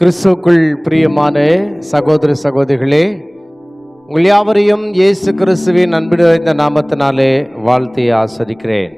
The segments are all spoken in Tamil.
கிறிஸ்துக்குள் பிரியமான சகோதர சகோதரிகளே உங்கள் யாவரையும் இயேசு கிறிஸ்துவின் அன்பு நாமத்தினாலே வாழ்த்தி ஆசரிக்கிறேன்.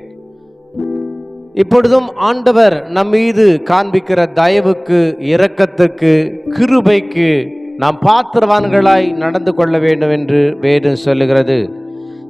இப்பொழுதும் ஆண்டவர் நம் மீது காண்பிக்கிற தயவுக்கு இரக்கத்துக்கு கிருபைக்கு நாம் பாத்திரவான்களாய் நடந்து கொள்ள வேண்டும் என்று வேதம் சொல்லுகிறது.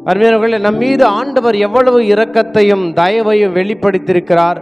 அருமையானவர்களே நம் மீது ஆண்டவர் எவ்வளவு இரக்கத்தையும் தயவையும் வெளிப்படுத்தியிருக்கிறார்.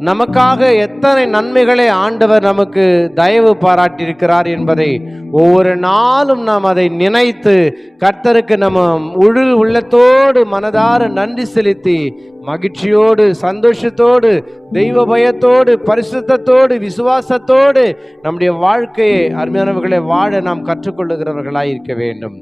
நமக்காக எத்தனை நன்மைகளை ஆண்டவர் நமக்கு தயவு பாராட்டியிருக்கிறார் என்பதை ஒவ்வொரு நாளும் நாம் அதை நினைத்து கர்த்தருக்கு நம்ம முழு உள்ளத்தோடு மனதார நன்றி செலுத்தி மகிழ்ச்சியோடு சந்தோஷத்தோடு தெய்வ பயத்தோடு பரிசுத்தத்தோடு விசுவாசத்தோடு நம்முடைய வாழ்க்கையை அருமையானவர்களை வாழ நாம் கற்றுக்கொள்ளுகிறவர்களாய் இருக்க வேண்டும்.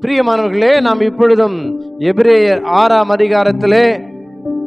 பிரியமானவர்களே நாம் இப்பொழுதும் எபிரேயர் ஆறாம் அதிகாரத்திலே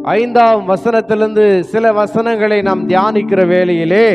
ஐந்தாம் வசனத்திலிருந்து சில வசனங்களை நாம் தியானிக்கிற வேளையிலே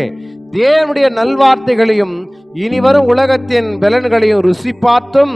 தேவனுடைய நல்வார்த்தைகளையும் இனிவரும் உலகத்தின் பலன்களையும் ருசி பார்த்தும்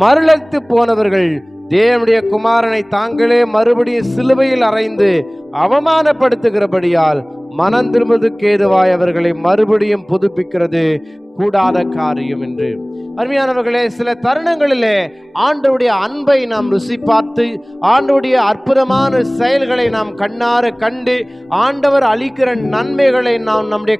மறுளத்து போனவர்கள் தேவனுடைய குமாரனை தாங்களே மறுபடியும் சிலுவையில் அறைந்து அவமானப்படுத்துகிறபடியால் மனம் திரும்புவதற்கு ஏதுவாய் அவர்களை மறுபடியும் புதுப்பிக்கிறது. கூடாத காரியம் என்று. அருமையானவர்களே சில தருணங்களிலே ஆண்டவுடைய அன்பை நாம் ருசி பார்த்து ஆண்டவுடைய அற்புதமான செயல்களை நாம் கண்ணார கண்டு ஆண்டவர் அளிக்கிற நன்மைகளை நாம் நம்முடைய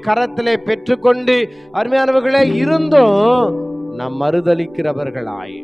கரத்திலே பெற்றுக்கொண்டு அருமையானவர்களே இருந்தும் நாம் மறுதளிக்கிறவர்களாய்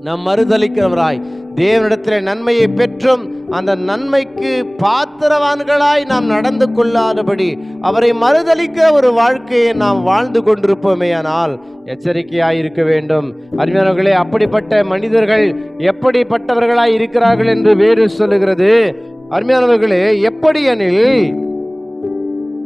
நாம் மறுதளிக்கிறவராய் தேவனிடத்தில் நன்மையை பெற்றும் அந்த நன்மைக்கு பாத்திரவான்களாய் நாம் நடந்து கொள்ளாதபடி அவரை மறுதளிக்க ஒரு வாழ்க்கையை நாம் வாழ்ந்து கொண்டிருப்போமேயானால் எச்சரிக்கையாய் இருக்க வேண்டும். அறிஞர்களே அப்படிப்பட்ட மனிதர்கள் எப்படிப்பட்டவர்களாய் இருக்கிறார்கள் என்று வேறு சொல்லுகிறது. அருமையானவர்களே எப்படி எனில்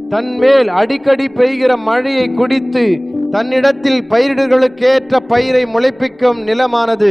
தன்மேல் அடிக்கடி பெய்கிற மழையை குடித்து தன்னிடத்தில் பயிரிடுகளுக்கேற்ற பயிரை முளைப்பிக்கும் நிலமானது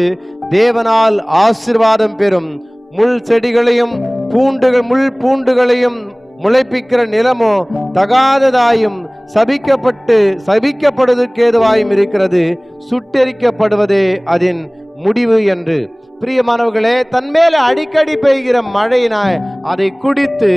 தேவனால் ஆசிர்வாதம் பெறும். முள் செடிகளையும் பூண்டுகள் முள் பூண்டுகளையும் முளைப்பிக்கிற நிலமோ தகாததாயும் சபிக்கப்பட்டு சபிக்கப்படுவதற்கேதுவாயும் இருக்கிறது. சுட்டெரிக்கப்படுவதே அதன் முடிவு என்று. பிரியமானவர்களே தன்மேல அடிக்கடி பெய்கிற மழையினாய் அதை குடித்து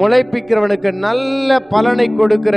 முளைப்பிக்கிறவனுக்கு நல்ல பலனை கொடுக்கிற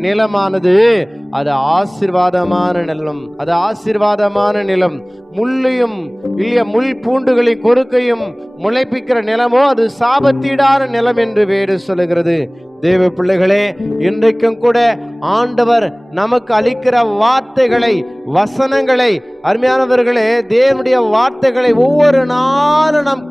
நிலமானது. அது ஆசிர்வாதமான நிலம். அது ஆசிர்வாதமான நிலம். முள்ளையும் இல்லைய முள் பூண்டுகளை கொறுக்கையும் முளைப்பிக்கிற நிலமோ அது சாபத்தீடான நிலம் என்று வேறு சொல்லுகிறது. தேவ பிள்ளைகளே இன்றைக்கும் கூட ஆண்டவர் நமக்கு அளிக்கிற வார்த்தைகளை வசனங்களை அருமையானவர்களே தேவனுடைய வார்த்தைகளை ஒவ்வொரு நாளும் நாம்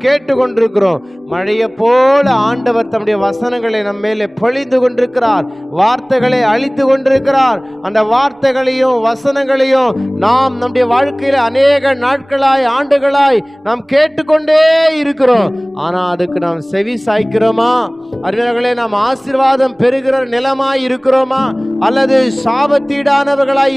கேட்டுக்கொண்டிருக்கிறோம். மழையை போல ஆண்டவர் தம்முடைய வசனங்களை நம் மேலே பொழிந்து கொண்டிருக்கிறார். வார்த்தைகளை அழித்து கொண்டிருக்கிறார். அந்த வார்த்தைகளையும் வசனங்களையும் நாம் நம்முடைய வாழ்க்கையில் அநேக நாட்களாய் ஆண்டுகளாய் நாம் கேட்டுக்கொண்டே இருக்கிறோம். ஆனா அதுக்கு நாம் செவி சாய்க்கிறோமா? அருமையானவர்களே நாம் ஆசீர்வாதம் பெறுகிற நிலமாய் இருக்கிறோமா? அல்லது சாபத்தீடானவர்களாய்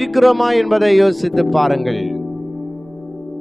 இருக்கிறோமா என்பதை யோசித்து பாருங்கள்.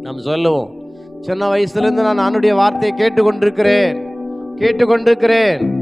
நாம் சொல்லுவோம் சின்ன வயசுலேருந்து நான் நானுடைய வார்த்தையை கேட்டுக்கொண்டிருக்கிறேன் கேட்டுக்கொண்டிருக்கிறேன்.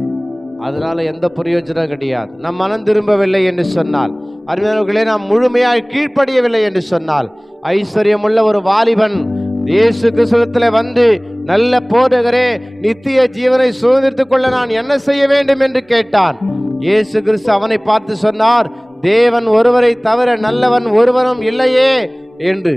அதனால எந்த பிரயோஜனம் கிடையாது. நம் மனம் திரும்பவில்லை என்று சொன்னால் அறிஞர்களே நாம் முழுமையாக கீழ்ப்படியவில்லை என்று சொன்னால் ஐஸ்வர்யமுள்ள ஒரு வாலிபன் இயேசு கிறிஸ்துவத்தில் வந்து நல்ல போதகரே நித்திய ஜீவனை சுதந்திரத்துக் கொள்ள நான் என்ன செய்ய வேண்டும்? என்று கேட்டான். இயேசு கிறிஸ்து அவனை பார்த்து சொன்னார் தேவன் ஒருவரை தவிர நல்லவன் ஒருவனும் இல்லையே என்று.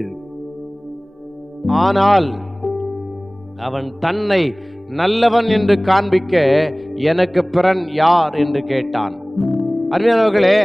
ஆனால் அவன் தன்னை நல்லவன் என்று காண்பிக்க எனக்கு பிறன் யார் என்று கேட்டான். அருமையானவர்களே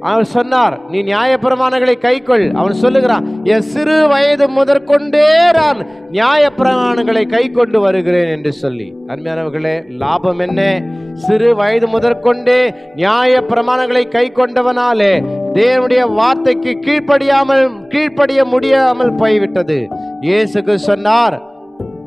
அவன் சொன்னார் நீ நியாயப்பிரமாணங்களை கைக்கொள். அவன் சொல்லுகிறான் என் சிறு வயது முதற்கொண்டே நான் நியாயப்பிரமாணங்களை கை கொண்டு வருகிறேன் என்று சொல்லி. அருமையானவர்களே லாபம் என்ன? சிறு வயது முதற்கொண்டே நியாய பிரமாணங்களை கை கொண்டவனாலே தேவனுடைய வார்த்தைக்கு கீழ்ப்படியாமல் கீழ்ப்படிய முடியாமல் போய்விட்டது. இயேசுக்கு சொன்னார்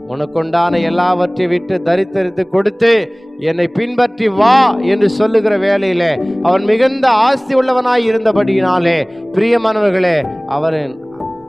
உனக்குண்டான எல்லாவற்றை விட்டு தரித்தரித்து கொடுத்து என்னை பின்பற்றி வா என்று சொல்லுகிற வேலையிலே அவன் மிகுந்த ஆஸ்தி உள்ளவனாய் இருந்தபடியினாலே பிரியமானவர்களே அவன்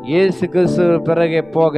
இயேசு கிறிஸ்து பிறகே போக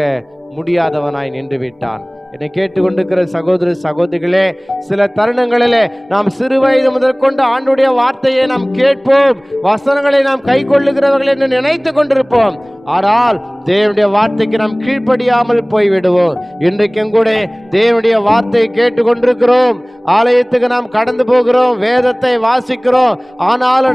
முடியாதவனாய் நின்று விட்டான் என்னை கேட்டுக்கொண்டிருக்கிற சகோதர சகோதரிகளே சில தருணங்களிலே நாம் சிறு வயது முதற்கொண்டு ஆண்டுடைய வார்த்தையை நாம் கேட்போம் வசனங்களை நாம் கை கொள்ளுகிறவர்கள் என்று நினைத்து கொண்டிருப்போம். ஆனால் தேவனுடைய வார்த்தைக்கு நாம் கீழ்ப்படியாமல் போய்விடுவோம். இன்றைக்கும் கூட தேவனுடைய வார்த்தையை கேட்டுக்கொண்டிருக்கிறோம். ஆலயத்துக்கு நாம் கடந்து போகிறோம். வேதத்தை வாசிக்கிறோம். ஆனாலும்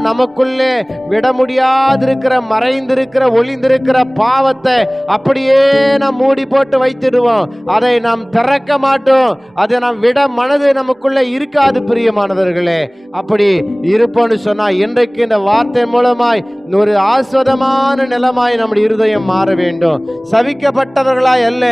நமக்குள்ளே விட முடியாதிருக்கிற மறைந்திருக்கிற ஒளிந்திருக்கிற பாவத்தை அப்படியே நாம் மூடி போட்டு வைத்திடுவோம். அதை நாம் திறக்க மாட்டோம். அதை நாம் விட மனது நமக்குள்ளே இருக்காது பிரியமானவர்களே. அப்படி இருப்போன்னு சொன்னால் இன்றைக்கு இந்த வார்த்தை மூலமாய் ஒரு ஆஸ்வதமான நிலமாய் நம்முடைய இருதயம் மாற வேண்டும். சவிக்கப்பட்டவர்களாய் அல்ல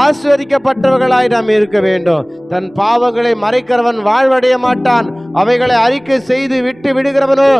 ஆஸ்வதிக்கப்பட்டவர்களாய் நாம் இருக்க வேண்டும். தன் பாவங்களை மறைக்கிறவன் வாழ்வடைய மாட்டான். அவைகளை அறிக்கை செய்து விட்டு விடுகிறவனோ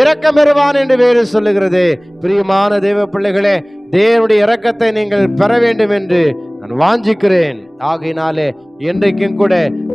இரக்கம் பெறுவான் என்று வேறு சொல்லுகிறது. பிரியமான தேவ பிள்ளைகளே தேவனுடைய இரக்கத்தை நீங்கள் பெற வேண்டும் என்று நான் வாஞ்சிக்கிறேன். ஆகையினாலே என்றைக்கும் கூட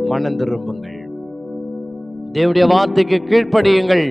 மனம் திரும்புங்கள். தேவனுடைய வார்த்தைக்கு கீழ்ப்படியுங்கள்.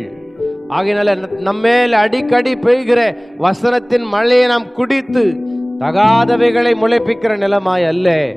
ஆகையினால நம்மேல் அடிக்கடி பெய்கிற வசனத்தின் மழையை நாம் குடித்து தகாதவைகளை முளைப்பிக்கிற நிலமாய் அல்ல.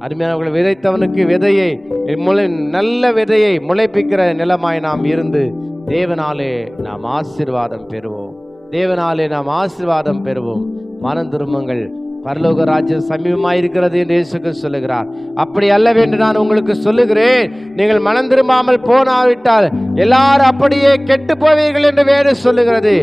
அருமையானவர்கள் விதைத்தவனுக்கு விதையை முளை நல்ல விதையை முளைப்பிக்கிற நிலமாய் நாம் இருந்து தேவனாலே நாம் ஆசீர்வாதம் பெறுவோம். தேவனாலே நாம் ஆசிர்வாதம் பெறுவோம். மனம் திரும்புங்கள் பரலோக ராஜ்யம் சமீபமாயிருக்கிறது என்று இயேசுக்கு சொல்லுகிறார். அப்படி அல்லவென்று நான் உங்களுக்கு சொல்லுகிறேன் நீங்கள் மனம் திரும்பாமல் போனாவிட்டால் எல்லாரும் அப்படியே கெட்டு போவீர்கள் என்று வேறு சொல்லுகிறது.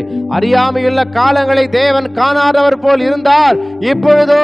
அறியாமையுள்ள காலங்களை தேவன் காணாதவர் போல் இருந்தால் இப்பொழுதோ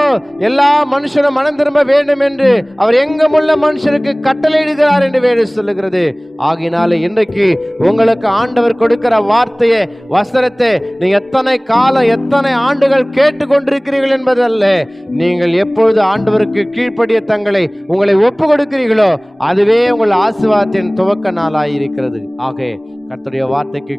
எல்லா மனுஷனும் மனம் திரும்ப வேண்டும் என்று அவர் எங்கமுள்ள மனுஷனுக்கு கட்டளையிடுகிறார் என்று வேறு சொல்லுகிறது. ஆகினால இன்றைக்கு உங்களுக்கு ஆண்டவர் கொடுக்கிற வார்த்தையை வசனத்தை நீ எத்தனை காலம் எத்தனை ஆண்டுகள் கேட்டுக்கொண்டிருக்கிறீர்கள் என்பது அல்ல. நீங்கள் எப்பொழுது ஆண்டவருக்கு கீழ்ப்படிய தங்களை உங்களை ஒப்பு கொடுக்கிறீர்களோ அதுவே உங்கள் ஆசீர்வாதத்தின் துவக்க நாளாக இருக்கிறது ஆக கர்த்தருடைய வார்த்தைக்கு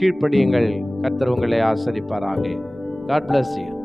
கீழ்ப்படியுங்கள் கர்த்தர் உங்களை ஆசரிப்பாராக காட் பிளஸ் யூ